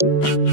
Hello,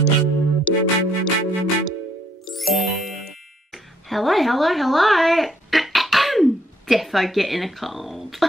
hello, hello. Defo getting a cold.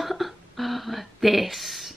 this.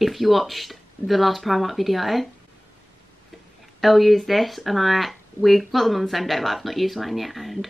If you watched the last Primark video, I'll use this and I, we got them on the same day but I've not used mine yet and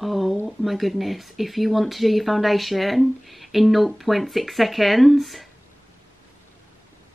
oh my goodness. If you want to do your foundation in 0.6 seconds,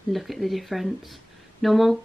look at the difference. Normal,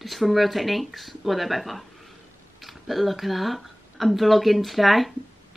just from Real Techniques, well they both are. But look at that. I'm vlogging today.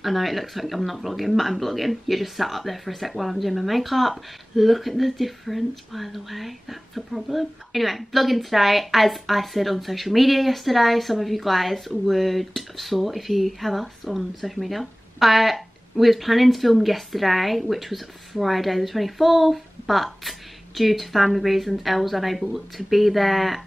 I know it looks like I'm not vlogging, but I'm vlogging. You just sat up there for a sec while I'm doing my makeup. Look at the difference, by the way. That's a problem. Anyway, vlogging today. As I said on social media yesterday, some of you guys would have saw if you have us on social media. I was planning to film yesterday, which was Friday the 24th, but due to family reasons, Elle was unable to be there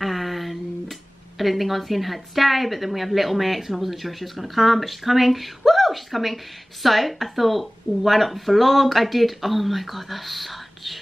and I didn't think I was seeing her today, but then we have Little Mix and I wasn't sure she was going to come, but she's coming. Woo, she's coming. So I thought, why not vlog? I did, oh my God, that's such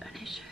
an issue.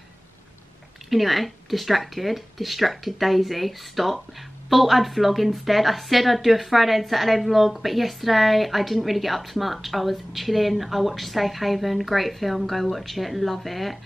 Anyway, distracted, distracted Daisy, stop. Thought I'd vlog instead. I said I'd do a Friday and Saturday vlog, but yesterday I didn't really get up to much. I was chilling. I watched Safe Haven, great film, go watch it, love it.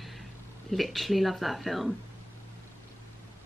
Literally love that film.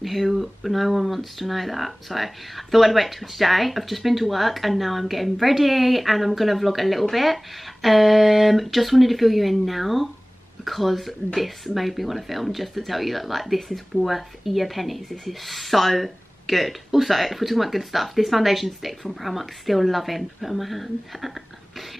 Who no one wants to know that. So I thought I'd wait till today. I've just been to work and now I'm getting ready and I'm gonna vlog a little bit. Um just wanted to fill you in now because this made me want to film just to tell you that like this is worth your pennies. This is so good. Also if we're talking about good stuff this foundation stick from Primark still loving. Put on my hand.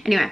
Anyway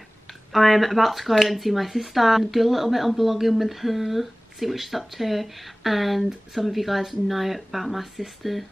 I'm about to go and see my sister. And do a little bit of vlogging with her see what she's up to. And some of you guys know about my sister.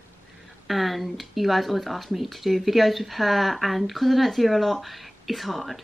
And you guys always ask me to do videos with her. And because I don't see her a lot it's hard.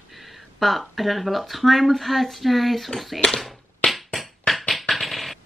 But I don't have a lot of time with her today so we'll see.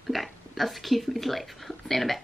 Okay that's the cue for me to leave. See you in a bit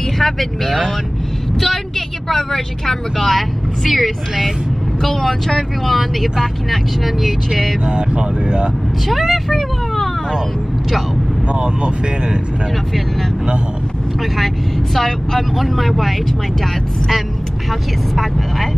You having me yeah. on. Don't get your brother as your camera guy. Seriously. Go on, show everyone that you're back in action on YouTube. Nah, I can't do that. Show everyone. Oh. Joel. No, I'm not feeling it today. You're not feeling it? No. Okay, so I'm on my way to my dad's. Um, how cute is this bag, by the way?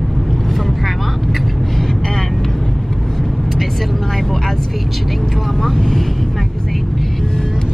From Primark. Um, it said on the label as featured in Glamour magazine.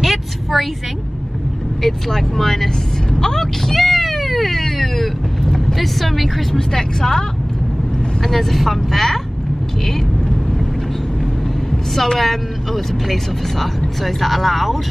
It's freezing it's like minus oh cute! There's so many christmas decks up. And there's a fun fair. Cute. So um oh it's a police officer. So is that allowed?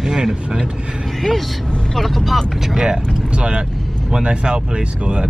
He ain't a fed who's what like a park patrol. Yeah. So like, when they fail police school they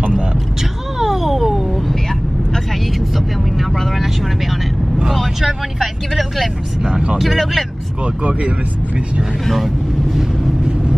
come that. joe! Yeah. Okay you can stop filming now brother unless you want to be on it. Go on, show everyone your face. Give a little glimpse. Nah, I can't Give a little glimpse. Go on, go on, get this mystery. No.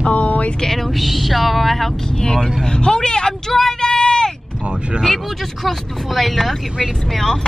Oh, he's getting all shy. How cute. Okay. Hold it, I'm driving! Oh, should People just cross before they look. It really puts me off.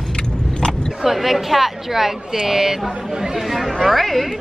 Got the cat dragged in. Rude.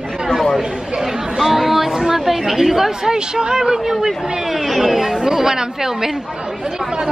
Oh, it's my baby. You go so shy when you're with me. Well, when I'm filming.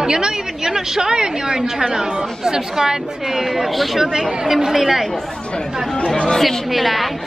You're not even, you're not shy on your own channel. Subscribe to, what's your thing? Simply Lace. Simply Lace.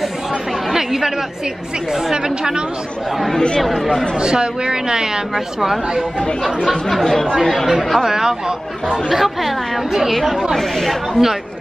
No, you've had about six, six, seven channels. So we're in a um, restaurant. Oh, yeah, Look how pale I am to you. No.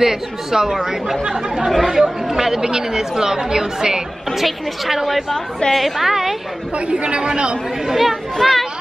This was so orange. At the beginning of this vlog, you'll see. I'm taking this channel over, so bye. What, you gonna run off? Yeah, bye.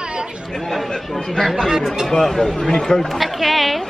Okay,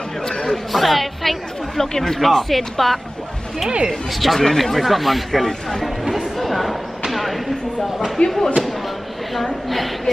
so thanks for vlogging for me, Syd, but Cute. It's just not it. We've got Monk Kelly.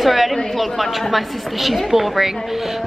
Sorry, I didn't vlog much with my sister, she's boring.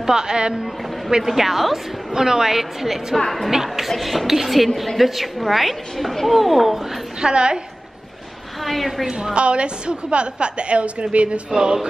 But um, with the gals, on our way to Little Mix, getting the train. Oh, hello. Hi everyone. Oh, let's talk about the fact that Elle's going to be in this vlog.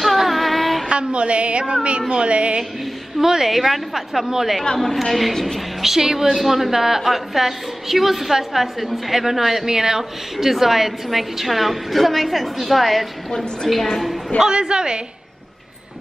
Hi. And Molly. Everyone meet Molly. Molly, random fact about Molly. I'm on her YouTube. She was one of the uh, first, she was the first person to ever know that me and Elle desired to make a channel. Does that make sense, desired? Wanted to, yeah. Oh, there's Zoe.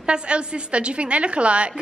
That's Elle's sister. Do you think they look alike?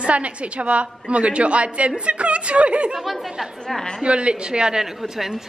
Stand next to each other. Oh my god, you're identical twins. Someone said that today. You're literally identical twins.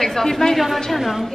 You've made it on our channel.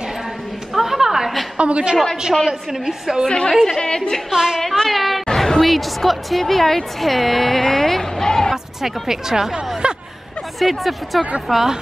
Oh, have I? Oh my god, Say Char hello Charlotte's gonna be so Say annoyed. to Ed. Hi Ed. Hi Ed. We just got to the O2. Asked to take a picture. Syd's a photographer.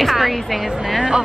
it's freezing, isn't it? Oh,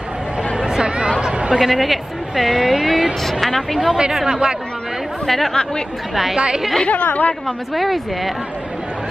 so cold. We're gonna go get some food, and I think I want They don't some. like Wagamamas. They don't like Wick they. They- they don't like Wagamamas. Where is it?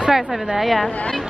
Swear it's over there, yeah.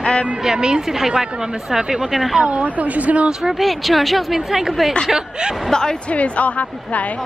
Um, yeah, me and Syd hate Wagamamas, so I think we're gonna have. Oh, I thought she was gonna ask for a picture. She asked me to take a picture. The O2 is our happy place.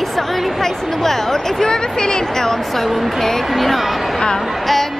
it's the only place in the world. If you're ever feeling, oh, I'm so wonky, can you not? Oh. Um,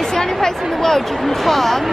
it's the only place in the world you can come,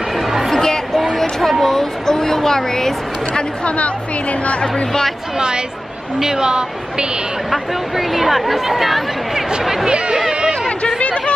forget all your troubles, all your worries, and come out feeling like a revitalised, newer being. I feel really like nostalgic. Picture with you. Do you want to be in the?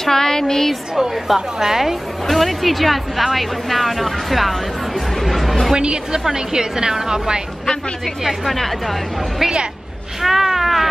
Chinese buffet. We wanted to do since our wait was an hour and a half, two hours. When you get to the front of the queue, it's an hour and a half wait. And Pizza Express run out of dough. But yeah, how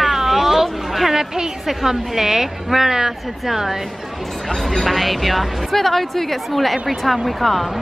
can a pizza company ran out of dough? Disgusting behaviour. It's where the O2 gets smaller every time we come.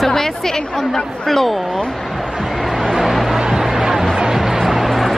So we're sitting on the floor.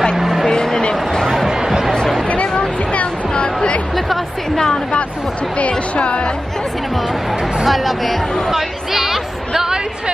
Like feeling it. Can everyone sit down tonight, please? Look at us sitting down about to watch a theatre show. Cinema. I love it. So this, the O2,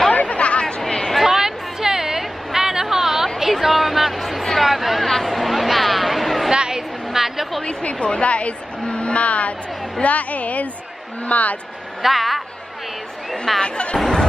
Over that actually. times two and a half is our amount of subscribers. That's mad. That is mad. Look at all these people. That is mad. That is mad. That is mad.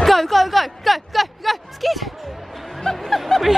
Go, go, go, go, go, go. Skid. we,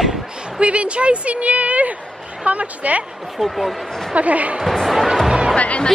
we've been chasing you. How much is it? Four bob. Okay.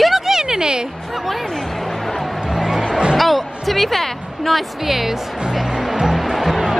You're not getting any. I don't want any. Oh, to be fair, nice views.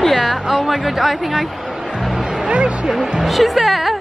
Yeah, oh my god, I think I... Where is she? She's there.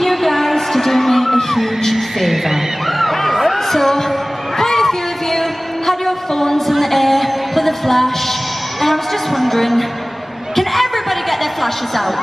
Need you guys to do me a huge favor. So, quite a few of you had your phones in the air for the flash, and I was just wondering, can everybody get their flashes out?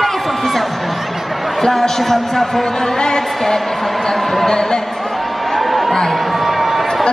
Get your flashes out. Flash your thumbs out for the legs, get your thumbs out for the legs. Right.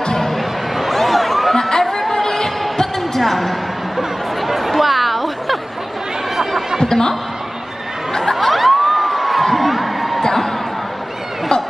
Okay. Now everybody put them down. Wow. Put them up. Down. Up.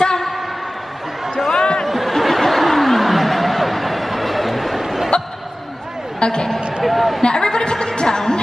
Down. Up. Okay. Now everybody put them down,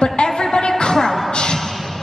but everybody crouch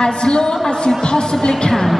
as low as you possibly can.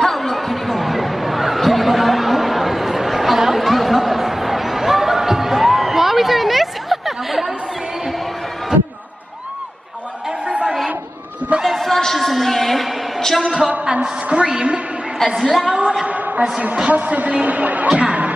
How low can you go? Can you go down low? How low can you go? Why are we doing this? Now when I say put them up, I want everybody to put their flashes in the air, jump up and scream as loud as you possibly can.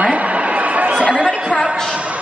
Right? So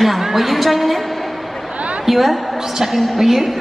Now, were you joining in? You were? Just checking, were you?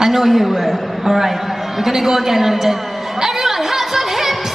I know you were. Alright, we're gonna go again, London. Everyone, hands on hips!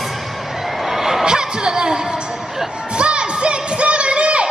Head to the left! Five, six, seven, eight!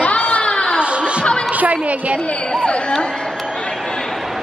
Wow! Show me again.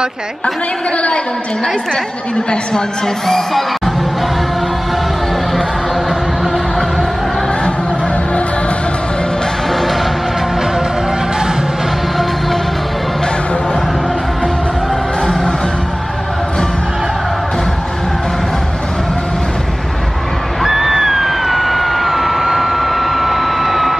Okay. I'm not even gonna lie, London, that is definitely the best one so far. Made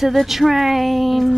to the train.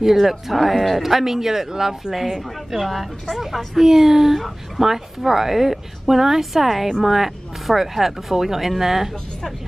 You look tired. I mean, you look lovely. Yeah. My throat, when I say my throat hurt before we got in there,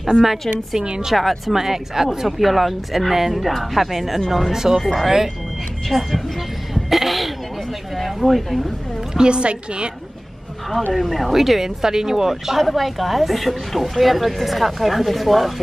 imagine singing shout out to my ex at the top of your lungs and then having a non-sore throat. You're so cute. What are you doing? Studying your watch? By the way, guys, we have a discount code for this watch,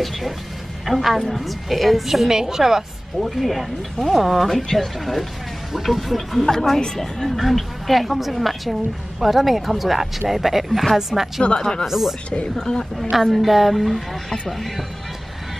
and it is Show me. Show us. Audley End, Oh. Great Chesterford, Whittlesford, and yeah, it comes with a matching. Well, I don't think it comes with it actually, but it has matching. Not that I don't like the watch too, but I like the And um, as well,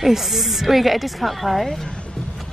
it's, we get a discount code.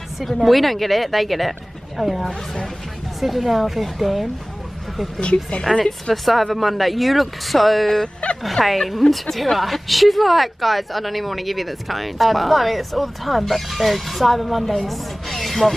SYDANDELL. We don't get it, they get it. Oh yeah, obviously. SYDANDELL 15 for 15. And it's for Cyber Monday. You look so pained. Do I? She's like, guys, I don't even want to give you this cone. Um, no, it's all the time, but uh, Cyber Monday's tomorrow.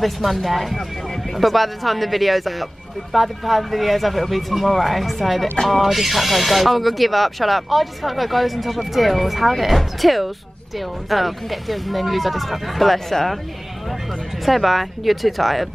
This Monday. But by the time the video's up, By the time the video's up, it'll be tomorrow. So that our discount code goes. I'm on gonna give up. Shut up. I just can't go goes on top of deals. How did? Tills. deals. Oh. Like, you can get deals and then use our discount. Bless her. Say bye. You're too tired.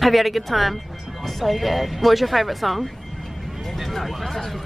Have you had a good time? So good. What's your favourite song?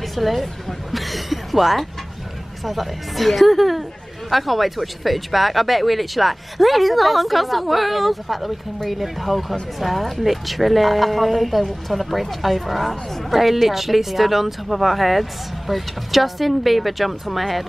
Salute. Why? Because Sounds like this. Yeah. I can't wait to watch the footage back. I bet we're literally like, ladies The all across the about Brooklyn is world. the fact that we can relive the whole concert. Literally. I can't believe they walked on a bridge over us. Bridge They literally stood on top of our heads. Bridge Justin Bieber jumped on my head.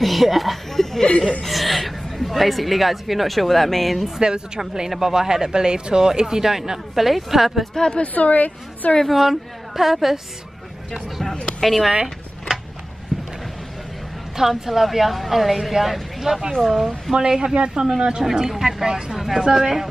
Yeah. Basically, guys, if you're not sure what that means, there was a trampoline above our head at Believe Tour. If you don't know, Believe? Purpose, purpose, sorry. Sorry, everyone. Purpose. Anyway. Time to love ya and leave ya. Love you all. Molly, have you had fun on our channel? Had great time. Zoe,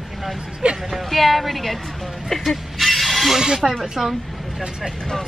Yeah, really good. what was your favourite song?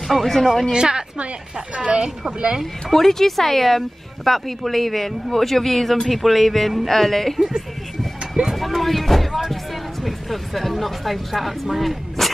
Oh, was it not on you? Shout out to my ex actually, probably. What did you say um, about people leaving? What was your views on people leaving early? I don't know why you would do it. Why would you steal into Mixed concert and not say shout out to my ex?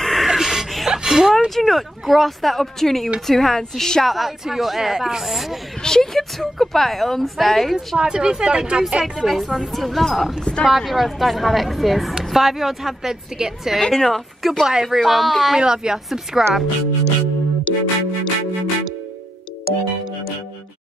Why would you not grasp that opportunity with two hands to She's shout so out to your ex? She could talk about it on stage. To be fair, they do save the best ones till last. Five-year-olds don't have exes. Five-year-olds have beds to get to. Enough. Goodbye, everyone. Bye. We love you. Subscribe.